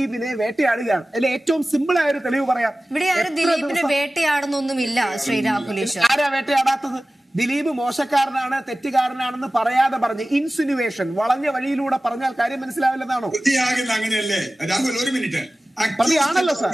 ദിലീപിനെ വേട്ടയാടുകയാണ്. അതിൽ ഏറ്റവും സിമ്പിൾ ആയ ഒരു തെളിവ് പറയാം. ഇവിടെ ആരും ദിലീപിനെ വേട്ടയാടുന്നൊന്നുമില്ല ശ്രീ രാഹുലേഷ് ആരാ വേട്ടയാടാത്തത്? ദിലീപ് മോശക്കാരനാണ് തെറ്റുകാരനാണെന്ന് പറയാതെ പറഞ്ഞ് ഇൻസിനുവേഷൻ വളഞ്ഞ വഴിയിലൂടെ പറഞ്ഞാൽ കാര്യം മനസ്സിലാവില്ലെന്നാണോ? അങ്ങനെയല്ലേ? രാഹുൽ ഒരു മിനിറ്റ്. പ്രതിയാണല്ലോ, സാർ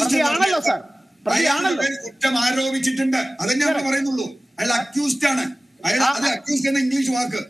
പ്രതിയാണല്ലോ, സാർ. പ്രതിയാണല്ലോ. കുറ്റം ആരോപിച്ചിട്ടുണ്ട്. അത് ഞാൻ. പറയുന്നുള്ളൂ. അയാൾ അക്യൂസ്ഡ് ആണ്. അയാൾ അത് അക്യൂസ്ഡ് എന്ന ഇംഗ്ലീഷ് വാക്ക്.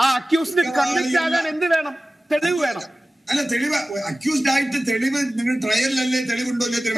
ആ അക്യൂസ്ഡ് കൺവിക്ട് ആകാൻ എന്ത് വേണം? തെളിവ് വേണം. അല്ല തെളിവ് അക്യൂസ്ഡ് ആയിട്ട് തെളിവ് നിങ്ങൾ ട്രയലിലല്ലേ തെളിവുണ്ടോ ഇല്ലയോ തെളിവ്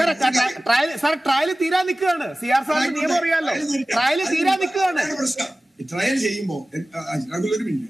ട്രയൽ സാർ ട്രയൽ തീരാൻ നിൽക്കുകയാണ്. സി ആർ സാറിന് നിയമം അറിയാലോ. ട്രയൽ തീരാ നിൽക്കുകയാണ്. ട്രയൽ ചെയ്യുമ്പോ ഒരു മിനിറ്റ്.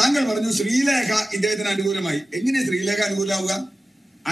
താങ്കൾ പറഞ്ഞു ശ്രീലേഖ ഇദ്ദേഹത്തിന് അനുകൂലമായി. എങ്ങനെ ശ്രീലേഖ അനുകൂലമാവുക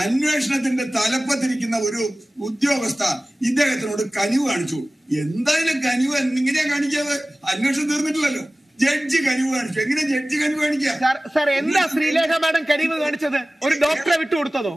അന്വേഷണത്തിന്റെ തലപ്പത്തിരിക്കുന്ന ഒരു ഉദ്യോഗസ്ഥ ഇദ്ദേഹത്തിനോട് കനിവ് കാണിച്ചു. എന്തായാലും കനിവ് എങ്ങനെയാ കാണിക്കാതെ അന്വേഷണം തീർന്നിട്ടില്ലല്ലോ. ജഡ്ജി കനിവ് കാണിച്ചു. എങ്ങനെ ജഡ്ജി കനിവ് കാണിക്കുക സാർ സാർ എന്താ ശ്രീലേഖ മാഡം കരിവ് കാണിച്ചത്? ഒരു ഡോക്ടറെ വിട്ടു കൊടുത്തതോ?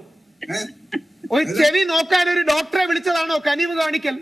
ഒരു ചെവി നോക്കാൻ ഒരു ഡോക്ടറെ വിളിച്ചതാണോ കനിവ് കാണിക്കൽ?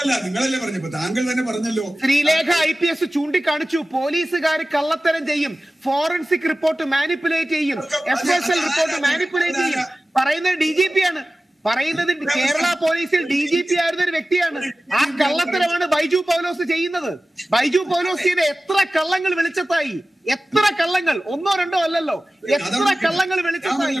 നിങ്ങളല്ലേ പറഞ്ഞപ്പോ? താങ്കൾ തന്നെ പറഞ്ഞല്ലോ. ശ്രീലേഖ ഐ പി എസ് ചൂണ്ടിക്കാണിച്ചു. പോലീസുകാർ കള്ളത്തരം ചെയ്യും. ഫോറൻസിക് റിപ്പോർട്ട് മാനിപ്പുലേറ്റ് ചെയ്യും. F S L report manipulate ചെയ്യും. പറയുന്നത് ഡി ജി പി ആണ്. പറയുന്നത് കേരള പോലീസിൽ ഡി ജി പി ആയിരുന്ന ഒരു വ്യക്തിയാണ്. ആ കള്ളത്തരമാണ് ബൈജു പൗലോസ് ചെയ്യുന്നത്. ബൈജു പൗലോസ് ചെയ്ത എത്ര കള്ളങ്ങൾ വെളിച്ചത്തായി. എത്ര കള്ളങ്ങൾ. ഒന്നോ രണ്ടോ അല്ലല്ലോ. എത്ര കള്ളങ്ങൾ വെളിച്ചത്തായി.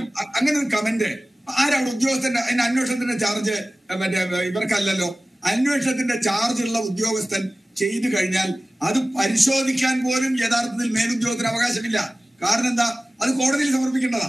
അങ്ങനെ ഒരു കമന്റ് ആരാണ് ഉദ്യോഗസ്ഥന്റെ അതിന്റെ അന്വേഷണത്തിന്റെ ചാർജ് മറ്റേ ഇവർക്കല്ലല്ലോ. അന്വേഷണത്തിന്റെ ചാർജ് ഉള്ള ഉദ്യോഗസ്ഥൻ ചെയ്തു കഴിഞ്ഞാൽ അത് പരിശോധിക്കാൻ പോലും യഥാർത്ഥത്തിൽ മേലുദ്യോഗത്തിന് അവകാശമില്ല. കാരണം എന്താ? അത് കോടതിയിൽ സമർപ്പിക്കേണ്ടതാ.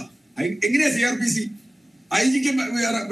എങ്ങനെയാ C R P C? I ജിക്ക്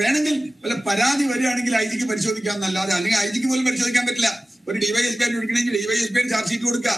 വേണമെങ്കിൽ വല്ല പരാതി വരികയാണെങ്കിൽ ഐ ജിക്ക് പരിശോധിക്കാം എന്നല്ലാതെ അല്ലെങ്കിൽ ഐ ജിക്ക് പോലും പരിശോധിക്കാൻ പറ്റില്ല. ഒരു ഡിവൈഎസ്പി ആയിട്ട് എടുക്കണമെങ്കിൽ ഡിവൈഎസ്പി ചാർജ് ഷീറ്റ് കൊടുക്കുക.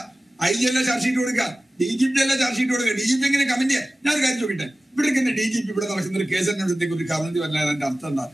ഐ ജി എല്ലാം ചാർജ് ഷീറ്റ് കൊടുക്കുക. ഡി ജി പി എല്ലാം ചാർജ് ഷീറ്റ് കൊടുക്കുക. ഡി ജി പി എങ്ങനെ കമന്റ് ചെയ്യാം. ഞാൻ ഒരു കാര്യം ചോദിക്കട്ടെ? ഇവിടെ തന്നെ ഡി ജി പി ഇവിടെ നടക്കുന്ന ഒരു കേസ് അന്വേഷണത്തെ കുറിച്ച് കമന്റ് പറഞ്ഞാൽ എന്റെ അർത്ഥം എന്താ?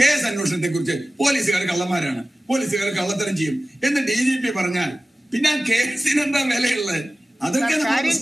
കേസ് അന്വേഷണത്തെ കുറിച്ച് പോലീസുകാർ കള്ളന്മാരാണ്. പോലീസുകാർ കള്ളത്തരം ചെയ്യും. എന്ന് ഡി ജി പി പറഞ്ഞാൽ പിന്നെ ആ കേസിന് എന്താ വിലയുള്ളത്? അതൊക്കെ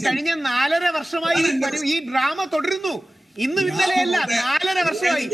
കഴിഞ്ഞ നാലര വർഷമായി ഈ ഡ്രാമ തുടരുന്നു. ഇന്നും ഇന്നലെയല്ല നാലര വർഷമായി.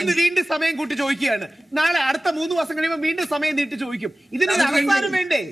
ഇന്ന് വീണ്ടും സമയം കൂട്ടി ചോദിക്കുകയാണ്. നാളെ അടുത്ത മൂന്ന് മാസം കഴിയുമ്പോൾ വീണ്ടും സമയം നീട്ടി ചോദിക്കും. ഇതിനൊരു? അവസാനം വേണ്ടേ?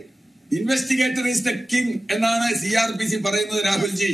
ഇൻവെസ്റ്റിഗേറ്റർ ഈസ് ദ കിങ് എന്നാണ് സി ആർ പി സി പറയുന്നത് രാഹുൽജി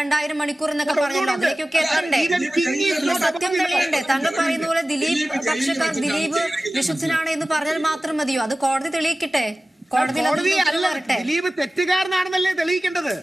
രണ്ടായിരം മണിക്കൂർ എന്നൊക്കെ പറഞ്ഞല്ലോ. അതിലേക്കൊക്കെ എത്തണ്ടേ? സത്യം തെളിയണ്ടേ താങ്കൾ പറയുന്ന പോലെ ദിലീപ് പക്ഷക്കാർ ദിലീപ് വിശുദ്ധനാണ് എന്ന് പറഞ്ഞാൽ മാത്രം മതിയോ? അത് കോടതി തെളിയിക്കട്ടെ? കോടതി അല്ല ദിലീപ് തെറ്റുകാരനാണെന്നല്ലേ തെളിയിക്കേണ്ടത്?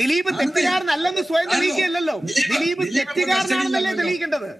ദിലീപ് തെറ്റുകാരനല്ലെന്ന് സ്വയം തെളിയിക്കുകയല്ലോ ദിലീപ് തെറ്റുകാരനാണെന്നല്ലേ. തെളിയിക്കേണ്ടത്?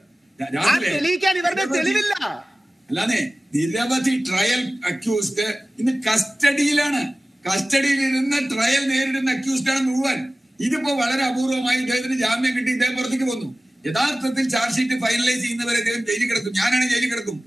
ആ തെളിയിക്കാൻ ഇവരുടെ തെളിവില്ല. അല്ലാതെ നിരവധി ട്രയൽ അക്യൂസ്ഡ് ഇന്ന് കസ്റ്റഡിയിലാണ്. കസ്റ്റഡിയിൽ ഇരുന്ന് ട്രയൽ നേരിടുന്ന അക്യൂസ്ഡ് ആണ് മുഴുവൻ. ഇതിപ്പോ വളരെ അപൂർവമായി ഇദ്ദേഹത്തിന് ജാമ്യം കിട്ടി ഇദ്ദേഹം പുറത്തേക്ക് വന്നു യഥാർത്ഥത്തിൽ ചാർജ് ഷീറ്റ് ഫൈനലൈസ് ചെയ്യുന്നവരെ ഇദ്ദേഹം ജയിലിൽ കിടക്കും. ഞാനാണ് ജയിലിൽ കിടക്കും.